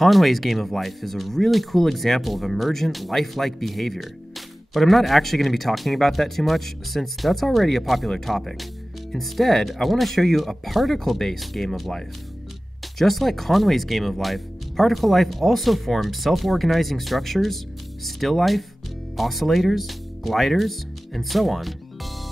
Conway's game of life is a really cool example of emergent lifelike behavior. But I'm not actually going to be talking about that too much, since that's already a popular topic. Instead, I want to show you a particle based game of life. Just like Conway's game of life, particle life also forms self organizing structures, still life, oscillators, gliders, and so on.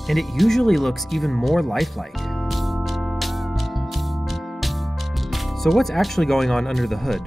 And it usually looks even more lifelike. So, what's actually going on under the hood?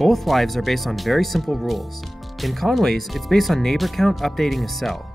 Both lives are based on very simple rules. In Conway's, it's based on neighbor count updating a cell,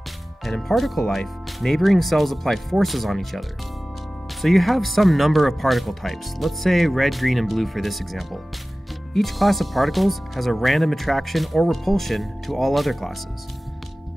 and in particle life, neighboring cells apply forces on each other. So you have some number of particle types, let's say red, green, and blue for this example. Each class of particles has a random attraction or repulsion to all other classes.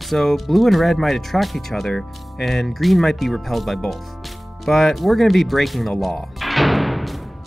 So blue and red might attract each other, and green might be repelled by both. But we're going to be breaking the law.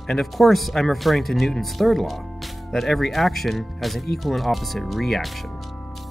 And of course, I'm referring to Newton's third law, that every action has an equal and opposite reaction.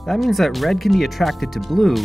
That means that red can be attracted to blue,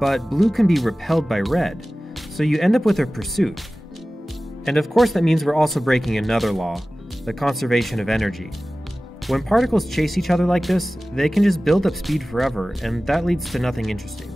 but blue can be repelled by red, so you end up with a pursuit. And of course, that means we're also breaking another law, the conservation of energy. When particles chase each other like this, they can just build up speed forever, and that leads to nothing interesting.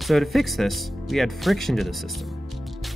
So to fix this, we add friction to the system.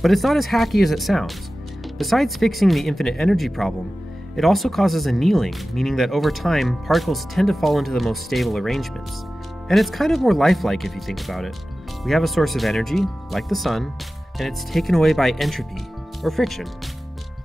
But it's not as hacky as it sounds. Besides fixing the infinite energy problem, it also causes annealing, meaning that over time, particles tend to fall into the most stable arrangements. And it's kind of more lifelike if you think about it. We have a source of energy, like the sun, and it's taken away by entropy, or friction.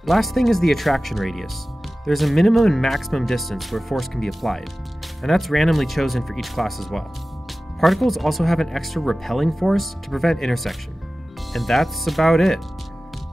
Last thing is the attraction radius. There's a minimum and maximum distance where force can be applied, and that's randomly chosen for each class as well. Particles also have an extra repelling force to prevent intersection. And that's about it.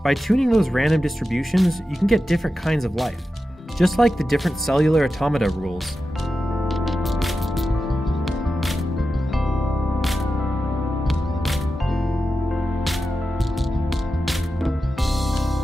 By tuning those random distributions, you can get different kinds of life just like the different cellular automata rules.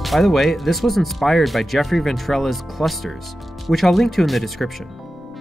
By the way, this was inspired by Jeffrey Ventrella's Clusters, which I'll link to in the description.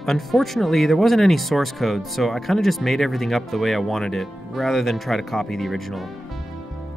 Unfortunately, there wasn't any source code, so I kind of just made everything up the way I wanted it, rather than try to copy the original.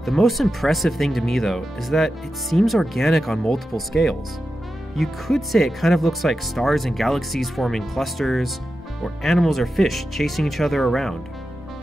The most impressive thing to me, though, is that it seems organic on multiple scales. You could say it kind of looks like stars and galaxies forming clusters, or animals or fish chasing each other around,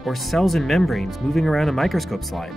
or cells and membranes moving around a microscope slide,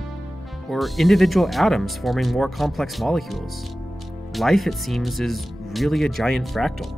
or individual atoms forming more complex molecules. Life, it seems, is really a giant fractal.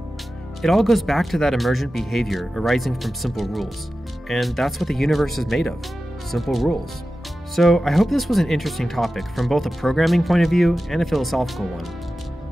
It all goes back to that emergent behavior arising from simple rules, and that's what the universe is made of simple rules. So, I hope this was an interesting topic from both a programming point of view and a philosophical one.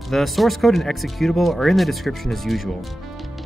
The source code and executable are in the description as usual.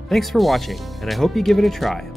Thanks for watching, and I hope you give it a try.